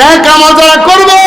ন্যাক আমল যারা করবে,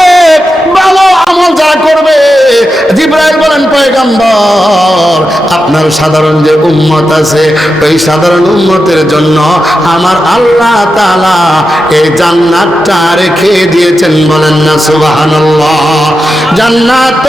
ভালো আমল যারা করবে, জিব্রাইল বলেন পয়গাম্বর, আপনার সাধারণ যে উম্মত আছে, ওই সাধারণ উম্মতের জন্য আমার আল্লাহ তালা এই জান্নাতটা রেখে দিয়েছেন বলেন না, সুবহানাল্লাহ। জান্নাত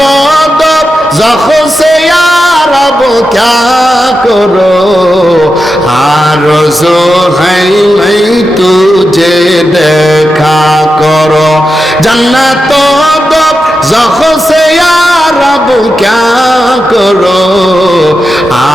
যখন সে আরব ক্যা করো, আর হাই মাই তুঝে দেখা করো। জান্নাত যখন সে আরব ক্যা করো,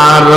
আর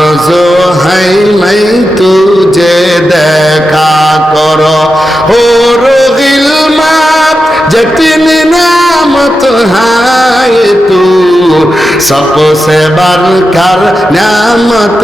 सबसे बढ़कर नामत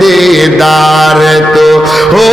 दीदार तो हो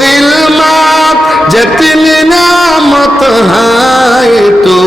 गिलमात जतनी नामत है तू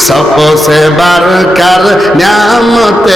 सबसे बढ़कर नामत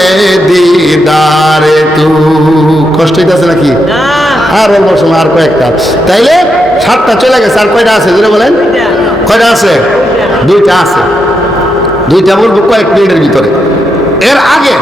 दीदार तू কষ্ট হইতেছে নাকি আর অল্প সময় আর কয়েকটা তাইলে সাতটা চলে গেছে আর কয়টা আছে যেটা বলেন কয়টা আছে দুইটা আছে দুইটা বলবো কয়েক মিনিটের ভিতরে এর আগে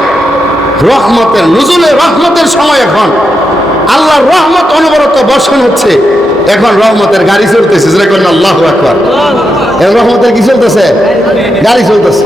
রহমতের, নজরুলের রহমতের সময় এখন। আল্লাহর রহমত অনবরত বর্ষণ হচ্ছে। এখন রহমতের গাড়ি চলতেছে যেরকম আল্লাহ আকবর। রহমতের কি চলতেছে? গাড়ি চলতেছে।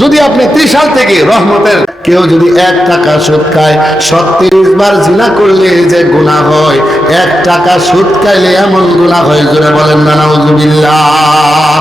যদি আপনি ত্রিশাল থেকে রহমতের কেউ যদি এক টাকা সুদ খায় সত্তিরিশ বার জিনা করলে যে গুণা হয়, এক টাকা সুদ খাইলে এমন গুণা হয়, জোরে বলেন না, নাউজুবিল্লাহ।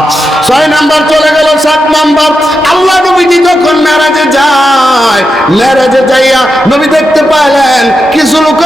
ছয় নাম্বার চলে গেল, সাত নাম্বার। আল্লাহ নবীজি যখন মেরাজে যায় মেরাজে যাইয়া নবী দেখতে পাইলেন, কিছু পেট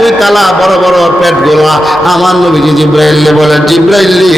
দুই তালা বড় বড় পেট গোলা আমার নবীজি জিব্রাইলে বলে জিব্রাইলি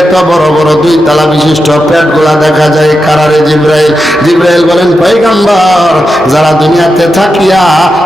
এত বড় বড় দুই তালা বিশিষ্ট পেট গোলা দেখা যায় কারারে জিব্রাইল? জিব্রাইল বলেন, পয়গাম্বার, যারা দুনিয়াতে থাকিয়া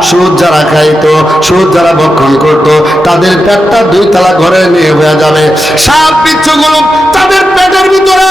সুদ যারা খাইতো, সুদ যারা ভক্ষণ করতো, তাদের পেটটা দুই তালা ঘরে নিয়ে হয়ে যাবে। সাপ বিচ্ছুগুলো তাদের পেটের ভিতরে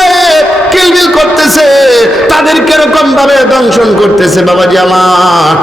করতেছে তাদের কীরকম ভাবে দংশন করতেছে, বাবাজি আমার।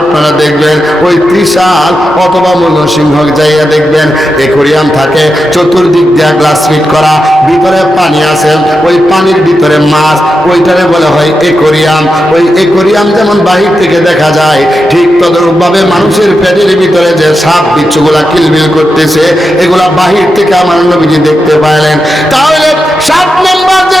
আপনারা দেখবেন, ওই ত্রিশাল অথবা মনসিংহ যাইয়া দেখবেন একুরিয়াম থাকে, চতুর্দিক দিয়ে গ্লাস ফিট করা, ভিতরে পানি আছে, ওই পানির ভিতরে মাছ, ওইটারে বলে হয় একুরিয়াম। ওই একুরিয়াম যেমন বাহির থেকে দেখা যায়, ঠিক তদরূপ ভাবে মানুষের পেটের ভিতরে যে সাপ বিচ্ছুগুলা কিলবিল করতেছে, এগুলা বাহির থেকে আমার নবীজি দেখতে পাইলেন। তাহলে সাত নম্বর যে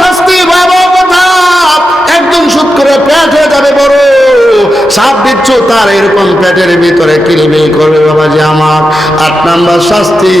শাস্তি সুদ করে পেট হয়ে যাবে বড়। সাপ বিচ্ছু তার এরকম পেটের ভিতরে কিলবিল করবে বাবা যে আমার। আট নাম্বার শাস্তি,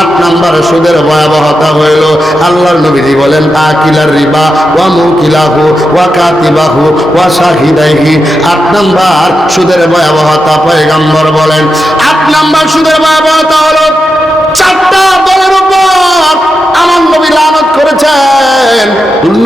আট নাম্বার সুদের ভয়াবহতা হইল। আল্লাহর নবীজি বলেন, আকিলার রিবা ওয়া মুকিলাহু ওয়া কাতিবাহু ওয়া শাহিদাইহি। আট নাম্বার সুদের ভয়াবহতা পয়গাম্বর বলেন। আট নাম্বার সুদের ভয়াবহতা হলো চারটা দলের উপর। আমার নবী লানত করেছেন।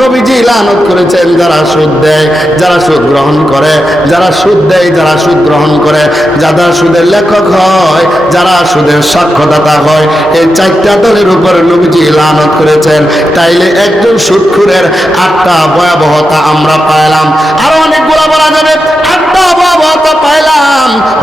নবীজি লানত করেছেন, যারা সুদ দেয়, যারা সুদ গ্রহণ করে, যারা সুদ দেয়, যারা সুদ গ্রহণ করে। যারা সুদের লেখক হয়, যারা সুদের সাক্ষ্যদাতা হয়, এই চারটা দলের উপর নবীজি লানত করেছেন। তাইলে একজন সুদখুরের আটটা ভয়াবহতা আমরা পাইলাম। আরও অনেকগুলো বলা যাবে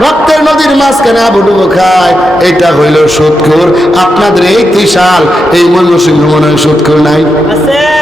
রক্তের নদীর মাঝখানে আবুডুবু খায়, এটা হইল সুদখুর আপনাদের এই ত্রিশাল, এই ময়মনসিংহ মনে হয় সুদখুর নাই? আছে।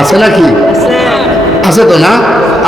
আছে নাকি? আছে তো না?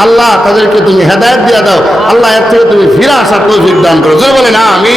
আল্লাহ তাদেরকে তুমি হেদায়ত দিয়ে দাও। আল্লাহ এর থেকে তুমি ফিরে আসার তৌফিক দান করো। জোরে বলে না আমি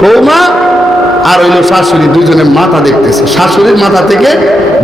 বৌমা আর হইল শাশুড়ি দুইজনের মাথা দেখতেছে। শাশুড়ির মাথা থেকে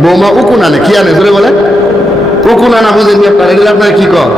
বৌমা উকুন আনে। কি আনে? ধরে বলে উকুন আনা বুঝেন আপনার? এগুলো আপনারা কি কর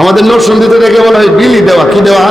আমাদের নরসন্দিতে দেখে বলা হয় বিলি দেওয়া। কি দেওয়া?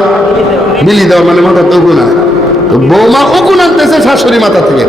বিলি দেওয়া মানে মাথা তো উকুন তো বৌমা উকুন আনতেছে শাশুড়ি মাথা থেকে।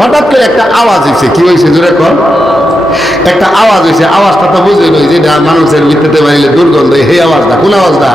হঠাৎ করে একটা আওয়াজ হয়েছে কি হয়েছে জোরে কর একটা আওয়াজ হয়েছে আওয়াজটা তো বুঝে নই যেটা মানুষের ভিত্তিতে বাড়িলে দুর্গন্ধ হে আওয়াজটা, কোন আওয়াজটা?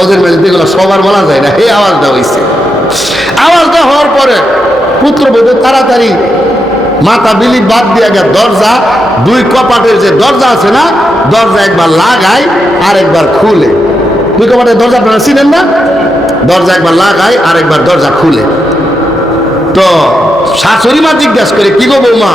ওদের মেঝে এগুলো সবার বলা যায় না হে আওয়াজটা হয়েছে আওয়াজটা হওয়ার পরে পুত্র পুত্রবধূ তাড়াতাড়ি মাথা বিলি বাদ দিয়ে আগে দরজা, দুই কপাটের যে দরজা আছে না, দরজা একবার লাগায় আর একবার খুলে। দুই কপাটের দরজা আপনারা চিনেন না? দরজা একবার লাগায় আর একবার দরজা খুলে। তো শাশুড়ি মা জিজ্ঞাসা করে, কি গো বৌমা?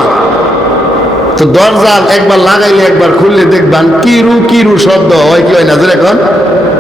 তো দরজা একবার লাগাইলে একবার খুললে দেখবেন কিরু কিরু শব্দ হয়, কি হয় না? যেন এখন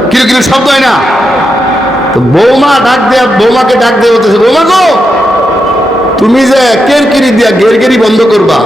কিরু কিরু শব্দ হয় না? তো বৌমা ডাক দেয়া, বৌমাকে ডাক দিয়ে বলতেছে, বৌমা গো, তুমি যে কেরকেরি দিয়া গেরগেরি বন্ধ করবা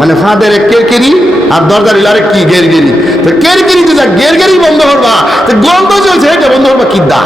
মানে ফাঁদের এক কেরকেরি আর দরজার ইলারে কি গেরগেরি। তো কেরকেরি যে গেরগেরি বন্ধ করবা, তো গন্ধ চলছে এটা বন্ধ করবা কি দা?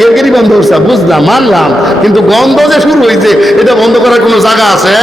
কেরকেরি বন্ধ বুঝলাম, মানলাম। কিন্তু গন্ধ যে শুরু হয়েছে, এটা বন্ধ করার কোনো জায়গা আছে?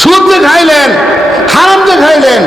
সুদ যে খাইলেন হারাম যে খাইলেন,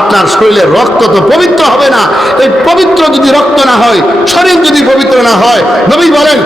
আপনার শরীরের রক্ত তো পবিত্র হবে না। এই পবিত্র যদি রক্ত না হয়, শরীর যদি পবিত্র না হয়, নবী বলেন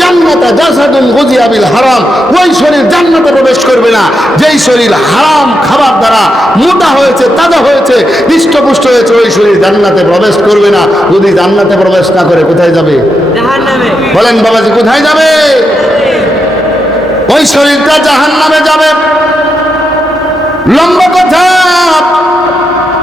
জান্নাতা জাসাদুন গুজিয়া বিল হারাম। ওই শরীর জান্নাতে প্রবেশ করবে না। যেই শরীর হারাম খাবার দ্বারা মোটা হয়েছে, তাজা হয়েছে হৃষ্টপুষ্ট হয়েছে ওই শরীর জান্নাতে প্রবেশ করবে না। যদি জান্নাতে প্রবেশ না করে কোথায় যাবে? বলেন বাবাজি কোথায় যাবে? ওই শরীরটা জাহান নামে যাবে। লম্বা কথা।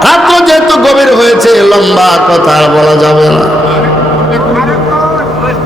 রাত্র যেহেতু গভীর হয়েছে লম্বা কথা আর বলা যাবে না।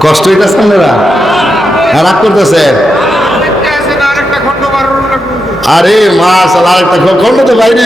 কষ্ট হইতেছে আপনারা? হ্যাঁ, রাগ করতেছে? আরে মাস আরেকটা খন্ড তো বাইরে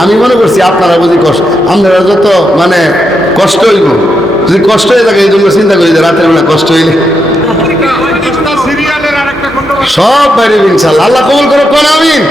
আমি মনে করছি আপনারা বুঝি কষ্ট আপনারা যত মানে কষ্ট হইব, যদি কষ্ট হয়ে থাকে, এই জন্য চিন্তা করি যে রাতের বেলা কষ্ট হইলে। সব বাইরে ইনশাল্লাহ আল্লাহ কবুল করো কোন আমিন।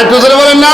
একটু জোরে বলেন না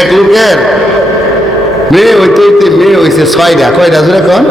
এক মেয়ে হইতে হইতে মেয়ে হইছে ছয়টা। কয়টা? জোরে কন।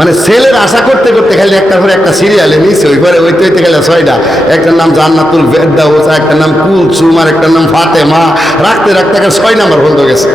মানে ছেলের আশা করতে করতে খালি একটা করে একটা সিরিয়ালে নিছে, ওই পরে হইতে হইতে গেলে ছয়টা। একটার নাম জান্নাতুল ফেরদাউস একটার নাম কুলসুম, আর একটার নাম ফাতেমা। রাখতে রাখতে একটা ছয় নাম্বার বন্ধ গেছে।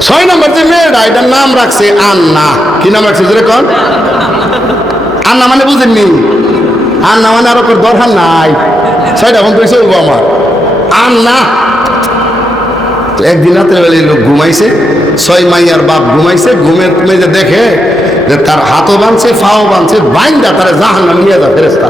ছয় নাম্বার যে মেয়েটা, এটার নাম রাখছে আন্না। কি নাম রাখছে জোরে কন? আন্না মানে বুঝেননি? আন্না মানে আর দরকার নাই। ছয়টা বন্ধ হয়েছে বলব আমার। আন্না। একদিন রাতের বেলায় লোক ঘুমাইছে, ছয় মাইয়ার বাপ ঘুমাইছে, ঘুমের মেয়ে দেখে তার হাতও বাঁধছে ফাও বাঁধছে, বাইন্দা তারা জাহান নাম নিয়ে যা ফেরেস্তা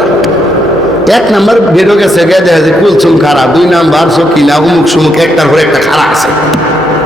এক নাম্বার বেরো গেছে গে দেখা যায় খারা দুই নাম্বার সকিনা উমুক সুমুক, একটার পরে একটা খারা আছে।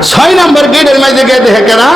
ছয় নাম্বার গেটের মাঝে গে দেখে কেনা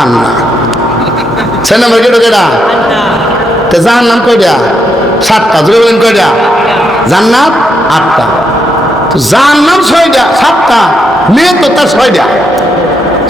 আন্না। ছয় নাম্বার গেটও কেডা? তে জাহান নাম কয়টা সাতটা। জোরে বলেন কয়টা জান্নাত আটটা। তো যার নাম ছয়টা সাতটা। মেয়ে তো তার ছয় ছয়টা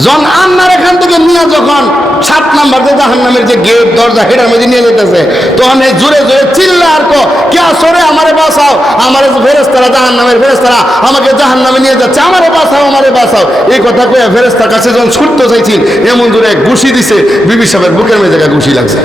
জন আন্নার এখান থেকে নিয়ে যখন সাত নাম্বার যে জাহান নামের যে গেট, দরজা হেটার মধ্যে নিয়ে যেতেছে তখন এই জোরে জোরে চিল্লা আর কো কে আসরে আমারে বাঁচাও, আমারে ফেরেস্তারা জাহান নামের ফেরেস্তারা আমাকে জাহান নামে নিয়ে যাচ্ছে, আমারে বাঁচাও আমারে বাঁচাও। এই কথা কয়ে ফেরেস্তার কাছে যখন ছুটতে চাইছি এমন জোরে ঘুষি দিছে, বিবি সাহেবের বুকের মেয়ে জায়গায় ঘুষি লাগছে।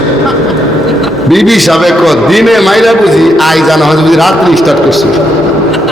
বিবি সাহেব কো দিনে মাইরা বুঝি, আই জানা হয় বুঝি রাত্রি স্টার্ট করছি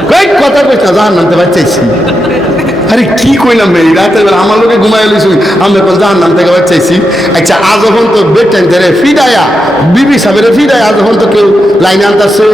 কয়েক কথা কইস জাহান নামতে বাচ্চাইছি আরে কি কইলাম ভাই রাতের বেলা আমার লোকে ঘুমাই লইছি আমরা এখন জাহান নাম থেকে বাচ্চাইছি আচ্ছা আজ যখন তো বেড টাইম ধরে ফিডায়া বিবি সাহেবের ফিডায়া আজ যখন তো কেউ লাইনে আনতেছে?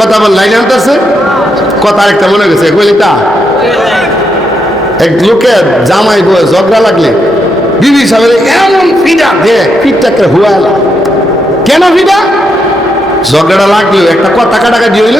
কথা বল, লাইনে আনতেছে? কথা আরেকটা মনে গেছে, কইলি তা? এক লোকে জামাই বয়ে ঝগড়া লাগলে। বিবি সাহেবের এমন ফিডা দে ফিটটাকে হুয়ালা কেন ফিডা ঝগড়া লাগল একটা কথা কাটাকাটি হইল।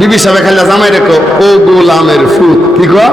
বিবি সাহেব খাইলা জামাই রেখো, ও গোলামের কি কো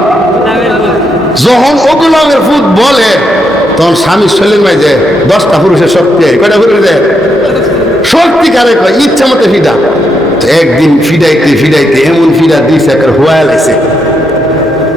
যখন ওগুলামের গোলামের ফুট বলে, তখন স্বামী শৈলেন ভাই যে, দশটা পুরুষের শক্তি কয়টা পুরুষ দেয় শক্তি কারে কয় ইচ্ছা মতো ফিডা একদিন ফিডাইতে ফিডাইতে এমন ফিডা দিছে একটা হুয়া লাইছে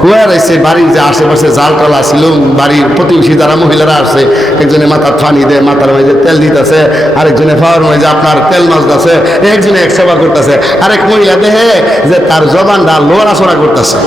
হুয়া লাইছে বাড়ির যে আশেপাশে জাল টালা ছিল বাড়ির প্রতিবেশী যারা মহিলারা আসছে, একজনে মাথার ফানি দেয়, মাথার মাঝে তেল দিতেছে, আরেকজনে ফাওয়ার মাঝে আপনার তেল মাছ দিতেছে একজনে এক সেবা করতেছে। আরেক মহিলা দেখে যে তার জবান জবানটা লোড়াছড়া করতেছে।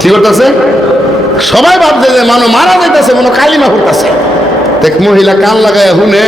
কি করতেছে? সবাই ভাবছে যে মানুষ মারা যাইতেছে, মনে কালিমা করতেছে দেখ, মহিলা কান লাগায় শুনে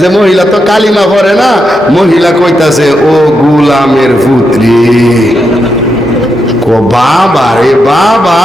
যে মহিলা তো কালিমা পড়ে না, মহিলা কইতাছে, ও গুলামের পুত্রী। বাবা রে বাবা।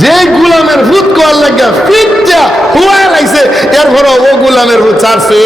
যে গুলামের ভূত কর লাগা ফিটটা হুয়া লাগছে এরপর ও গুলামের ভূত ছাড়ছে।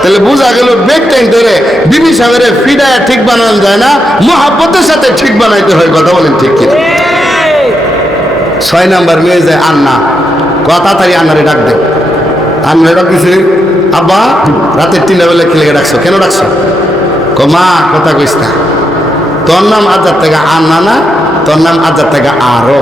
তাহলে বোঝা গেল, বেগ টাইম ধরে বিবি সাহেবের ফিডায় ঠিক বানানো যায় না, মহাব্বতের সাথে ঠিক বানাইতে হয়, কথা বলেন ঠিক কিনা? ছয় নাম্বার মেয়ে যায় আন্না কথা তাড়াতাড়ি আন্নারে ডাক দে। আন্নারে ডাক দিছে, আব্বা, রাতের তিনটা বেলা খেলে ডাকছো? কেন ডাকছো? মা, কথা কইস না। তোর নাম আজার থেকে আর না না, তোর নাম আজার থেকে আরও।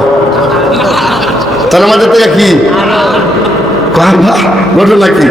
তোর নাম আজার থেকে কি? ঘটনা কি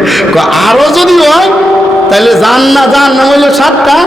আরও যদি হয় তাহলে জান না জান নাম হইল সাতটা,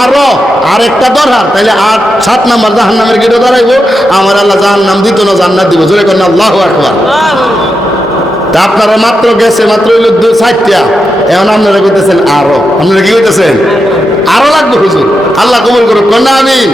আরও। আর একটা দরকার তাহলে আট সাত নাম্বার জাহান নামের গেটে দাঁড়াইবো আমার আল্লাহ জাহান নাম দিত না, জান্নাত দিব। জোরে কর না আল্লাহ আকবার। তা আপনারা মাত্র গেছে, মাত্র হইল দু চারটা এখন আপনারা কইতেছেন আরও। আপনারা কি কইতেছেন? আরও লাগবে হুজুর। আল্লাহ কবুল করুক। কন্যা আমিন।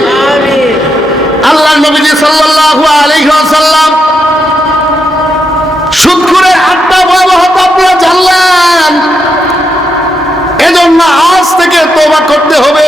আল্লাহ নবীজি সাল্লাল্লাহু আলাইহি ওয়াসাল্লাম সুদ করে আড্ডা ভয়াবহতা আপনারা জানলেন। এজন্য আজ থেকে তোবা করতে হবে।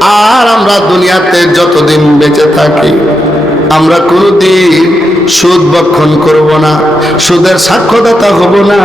আর আমরা দুনিয়াতে যতদিন বেঁচে থাকি আমরা কোনোদিন সুদ বক্ষণ করব না, সুদের সাক্ষ্যদাতা হব না,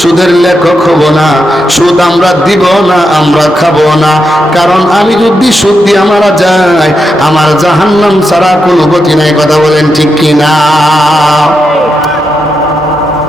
সুদের লেখক হব না, সুদ আমরা দিব না, আমরা খাব না। কারণ আমি যদি সুদ দিয়ে মারা যাই, আমার জাহান্নাম ছাড়া কোনো গতি নাই, কথা বলেন ঠিক কি না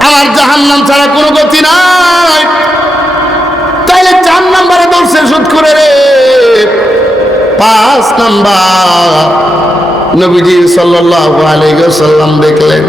আমার জাহান্নাম ছাড়া কোনো গতি নাই। তাইলে চার নাম্বারে দৌড়ছে সুদ করে রে, পাঁচ নাম্বার। নবীজি ওয়াসাল্লাম দেখলেন,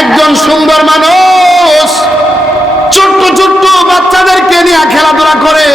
একজন সুন্দর মানুষ ছোট্ট ছোট্ট বাচ্চাদেরকে নিয়ে খেলাধুলা করে।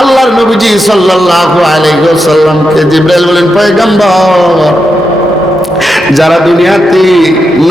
আল্লাহর নবীজি সাল্লাল্লাহু আলাইহি ওয়াসাল্লামকে জিব্রাইল বলেন, পয়গম্বর, যারা দুনিয়াতে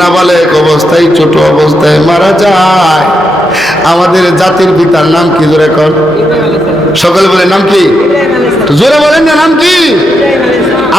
নাবালেক অবস্থায়, ছোট অবস্থায় মারা যায়, আমাদের জাতির পিতার নাম কি জোরে কর সকলে বলে নাম কি? জোরে বলেন না, নাম কি?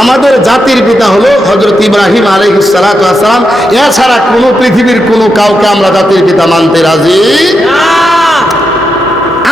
আমাদের জাতির পিতা হলো হজরত ইব্রাহিম আলহিসালাম এছাড়া কোনো পৃথিবীর কোনো কাউকে আমরা জাতির পিতা মানতে রাজি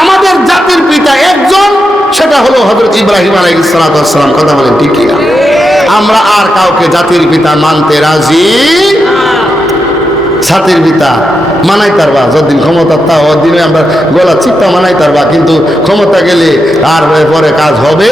আমাদের জাতির পিতা একজন, সেটা হলো হজরত ইব্রাহিম আলহিসালাম কথা বলেন, ঠিক কিনা? আমরা আর কাউকে জাতির পিতা মানতে রাজি জাতির পিতা মানাই তারবা, যতদিন ক্ষমতা তা দিনে আমরা গলা চিপা মানাই তারবা, কিন্তু ক্ষমতা গেলে আর পরে কাজ হবে?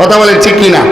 কথা বলে ঠিক কিনা?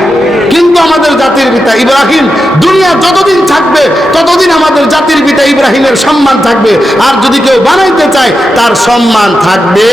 কিন্তু আমাদের জাতির পিতা ইব্রাহিম, দুনিয়া যতদিন থাকবে, ততদিন আমাদের জাতির পিতা ইব্রাহিমের সম্মান থাকবে। আর যদি কেউ বানাইতে চায়, তার সম্মান থাকবে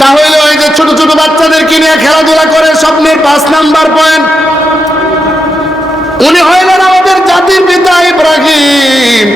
তাহলে ওই যে ছোট ছোট বাচ্চাদেরকে নিয়ে খেলাধুলা করে, স্বপ্নের পাঁচ নাম্বার পয়েন্ট। উনি হইলেন আমাদের জাতির পিতা ইব্রাহিম।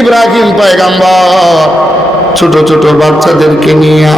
ইব্রাহিম পয়গাম্বর, ছোট ছোট বাচ্চাদেরকে নিয়ে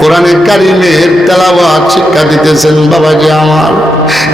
কোরআনের কারিমের তেলাওয়াত শিক্ষা দিতেছেন বাবাজি আমার।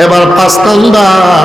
এবার পাঁচ নাম্বার,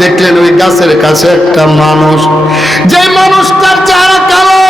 দেখলেন ওই গাছের কাছে একটা মানুষ। যে মানুষটার চেহারা কালো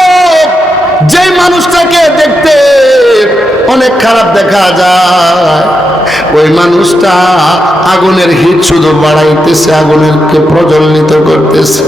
যে মানুষটাকে দেখতে অনেক খারাপ দেখা যায়। ওই মানুষটা আগুনের হিট শুধু বাড়াইতেছে আগুনের কে প্রজ্বলিত করতেছে।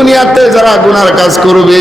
দুনিয়াতে যারা গুনার কাজ করবে,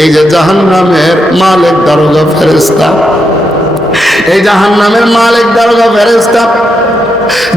এই যে জাহান্নামের মালিক, দারোগা ফেরেস্তা এই জাহান্নামের মালিক, দারোগা ফেরেস্তা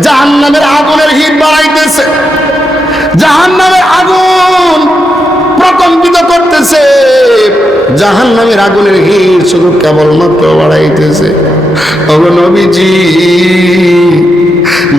জাহান্নামের আগুনের হিট বাড়াইতেছে। জাহান্নামের আগুন প্রকম্পিত করতেছে। জাহান্নামের আগুনের হিট শুধু কেবলমাত্র বাড়াইতেছে। নবীজি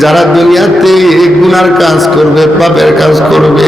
যারা দুনিয়াতে গুনার কাজ করবে, পাপের কাজ করবে,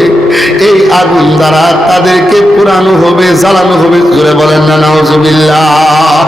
এই আগুন দ্বারা তাদেরকে পুরানো হবে, জ্বালানো হবে জুড়ে বলেন না, নাউজুবিল্লাহ।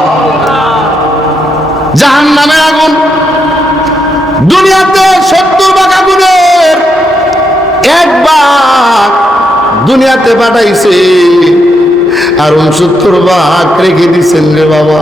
জাহান্নামের আগুন, দুনিয়াতে সত্তর ভাগ আগুনের, এক দুনিয়াতে পাঠাইছে। আর উনসত্তর ভাগ রেখে দিচ্ছেন রে বাবা।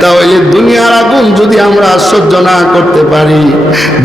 তাহলে দুনিয়ার আগুন যদি আমরা সহ্য না করতে পারি,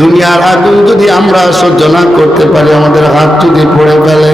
দুনিয়ার আগুন যদি আমরা সহ্য না করতে পারি, আমাদের হাত যদি পড়ে ফেলে,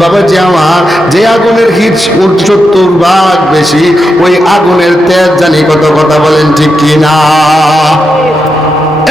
বাবা যে আমার, যে আগুনের হিট সত্তর ভাগ বেশি, ওই আগুনের তেজ জানি কত কথা বলেন ঠিক কি না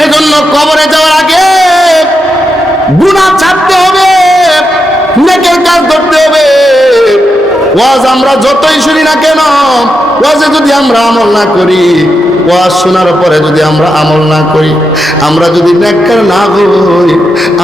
এজন্য কবরে যাওয়ার আগে গুণা ছাড়তে হবে, নেকের কাজ ধরতে হবে। ওয়াজ আমরা যতই শুনি না কেন, ওয়াজে যদি আমরা আমল না করি, ওয়াজ শোনার পরে যদি আমরা আমল না করি, আমরা যদি নেককার না হই,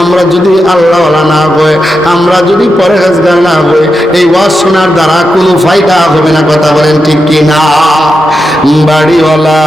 আমরা যদি আল্লাহওয়ালা না হই, আমরা যদি পরেজগার না হই, এই ওয়াজ শোনার দ্বারা কোনো ফায়দা হবে না, কথা বলেন ঠিক কি না? বাড়িওয়ালা,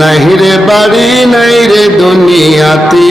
নাহি রে বাড়ি, নাই রে দুনিয়াতে।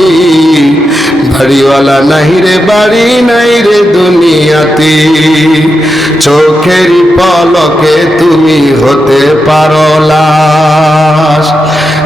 বাড়িওয়ালা, নাহি রে বাড়ি, নাই রে দুনিয়াতে। চোখের পলকে তুমি হতে পারো লাশ।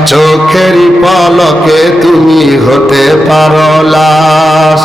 চোখের পলকে তুমি হতে পারো লাশ।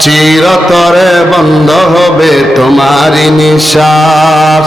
চিরতরে বন্ধ হবে তোমারই নিঃশ্বাস।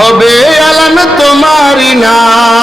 হবে আলান তোমারই নাম।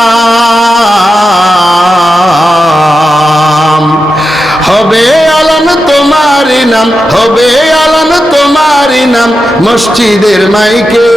মসজিদের মাইকে।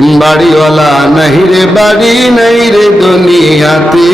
বাড়িওয়ালা নাহি রে, বাড়ি নাই রে দুনিয়াতে।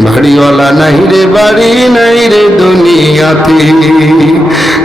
বাড়িওয়ালা নাহি রে, বাড়ি নাই রে দুনিয়াতে।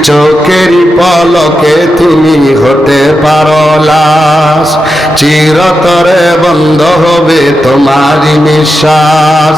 চোখের পলকে তুমি হতে পারো লাশ। চিরতরে বন্ধ হবে তোমারই নিঃশ্বাস।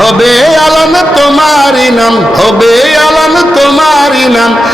হবে আলম তোমারই নাম, হবে আলম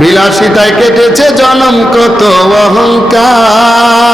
বিলাসিতায় কেটেছে জনম কত অহংকার।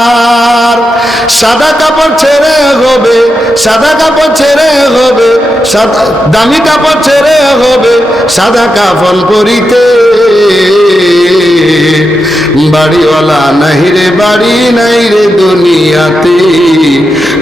সাদা কাপড় ছেড়ে হবে, সাদা কাপড় ছেড়ে হবে দামি কাপড় ছেড়ে হবে, সাদা কাফন পরিতে। বাড়িওয়ালা নাহি রে, বাড়ি নাই রে দুনিয়াতে।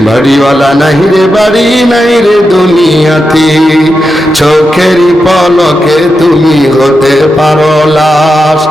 বাড়িওয়ালা নাহি রে, বাড়ি নাই রে দুনিয়াতে। চোখেরই পলকে তুমি হতে পারো লাশ।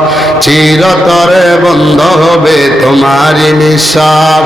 চিরতরে বন্ধ হবে তোমারই নিঃশ্বাস।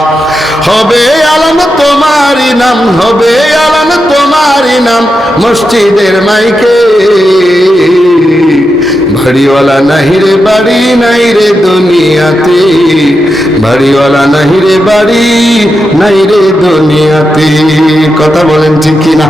হবে আলম তোমারই নাম, হবে আলম তোমারই নাম মসজিদের মাইকে। বাড়িওয়ালা নাহি রে, বাড়ি নাই রে দুনিয়াতে। বাড়িওয়ালা নাহি রে বাড়ি, নাই রে দুনিয়াতে। কথা বলেন ঠিক কিনা?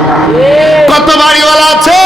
কত বাড়িওয়ালা আছে?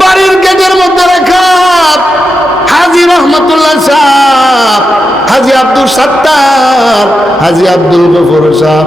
বাড়ির গেটের মধ্যে রাখা। হাজি রহমতুল্লাহ সাহ হাজি আব্দুল সাত্তার হাজি আব্দুল গফর সাহ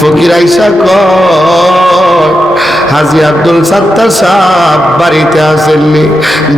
ফকির আইসা কয়, হাজি আব্দুল সাত্তার সাহ বাড়িতে আসেননি।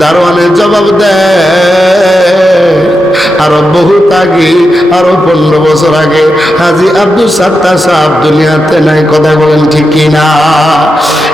দারোয়ানের জবাব দেয়। আরও বহুত আগে আরও পনেরো বছর আগে হাজি আব্দুল সাত্তা সাহ দুনিয়াতে নাই, কথা বলেন ঠিক কিনা?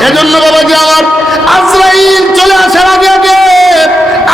এজন্য বাবা যে আমার আজরাইল চলে আসার আগে আগে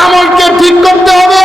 আমলকে ঠিক করতে হবে,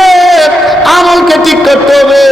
আমলকে ঠিক করতে হবে।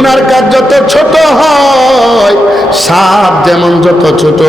গুনার কাজ যত ছোট হয়, সাপ যেমন যত ছোট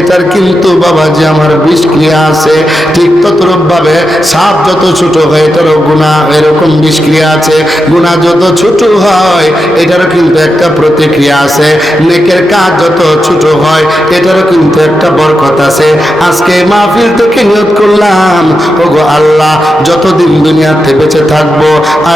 এটার কিন্তু বাবা যে আমার বিষক্রিয়া আছে। ঠিক ততরূপ ভাবে সাপ যত ছোট হয়, এটারও গুণা এরকম বিষক্রিয়া আছে। গুণা যত ছোট হয়, এটারও কিন্তু একটা প্রতিক্রিয়া আছে। নেকের কাজ যত ছোট হয়, এটারও কিন্তু একটা বরকত আছে। আজকে মাহফিল থেকে নিয়োগ করলাম। ওগো আল্লাহ, যতদিন দুনিয়াতে বেঁচে থাকব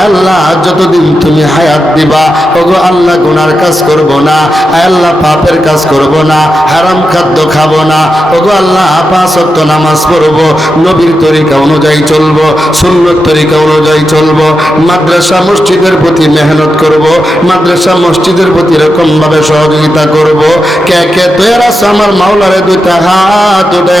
আল্লাহ, যতদিন তুমি হায়াত দিবা ওগো আল্লাহ গুনার কাজ করব না আল্লাহ পাপের কাজ করব না, হারাম খাদ্য খাব না। ওগো আল্লাহ, পাঁচ ওয়াক্ত নামাজ পড়ব, নবীর তরিকা অনুযায়ী চলবো সুন্নত তরিকা অনুযায়ী চলবো, মাদ্রাসা মসজিদের প্রতি মেহনত করব, মাদ্রাসা মসজিদের প্রতি এরকম ভাবে সহযোগিতা করব। কে কে তৈর আমার মাওলারে দুইটা হাত উঠে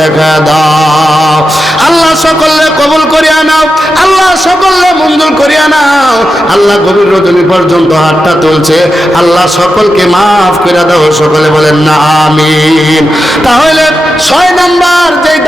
দেখা দাও। আল্লাহ সকলে কবুল করিয়া নাও, আল্লাহ সকলে মঞ্জুর করিয়া নাও। আল্লাহ গভীর রজনী পর্যন্ত হাতটা তুলছে। আল্লাহ সকলকে মাফ করে দাও। সকলে বলেন না আমিন। তাহলে ছয় নাম্বার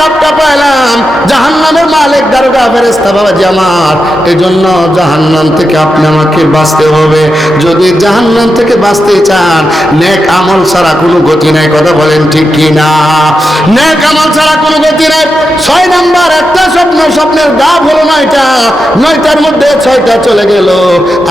যে ডাবটা পাইলাম। জাহান্নামের মালিক দারোগা ফেরেস্তা বাবাজি আমার এই জন্য জাহান্নাম থেকে আপনি আমাকে বাঁচতে হবে। যদি জাহান্নাম থেকে বাঁচতে চান, নেক আমল ছাড়া কোনো গতি নাই। কথা বলেন ঠিক কি না? নেক আমল ছাড়া কোনো গতি নাই। ছয় নাম্বার, একটা স্বপ্ন, স্বপ্নের দাব হলো নয়টা। নয়টার মধ্যে ছয়টা চলে গেল।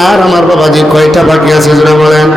আর আমার বাবাজি কয়টা বাকি আছে যেটা বলেন?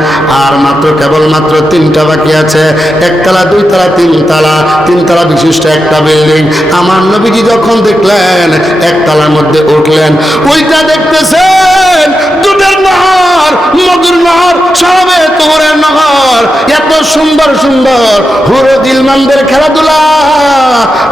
আর মাত্র কেবলমাত্র তিনটা বাকি আছে। একতলা, দুইতলা, তিনতলা। তিনতলা বিশিষ্ট একটা বিল্ডিং আমার নবীজি যখন দেখলেন, একতলার মধ্যে উঠলেন, ওইটা দেখতেছেন, দুধের নহর, মধুর নহর, সবে তোরের নহর, এত সুন্দর সুন্দর হুরো দিলমানদের খেলাধুলা।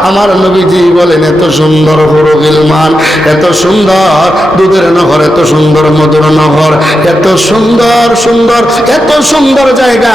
আমার নবীজি বলেন, এত সুন্দর হরু গিলমান এত সুন্দর দুধের নহর, এত সুন্দর মধুর নহর, এত সুন্দর সুন্দর, এত সুন্দর জায়গা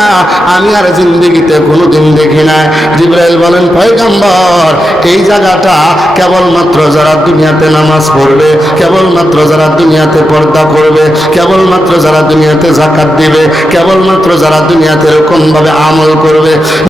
আমি আর জিন্দিগিতে কোনোদিন দেখি না জিব্রাইল বলেন, পয়গাম্বর, এই জায়গাটা কেবলমাত্র যারা দুনিয়াতে নামাজ পড়বে, কেবলমাত্র যারা দুনিয়াতে পর্দা করবে, কেবলমাত্র যারা দুনিয়াতে জাকাত দিবে, কেবলমাত্র যারা দুনিয়াতে এরকম ভাবে আমল করবে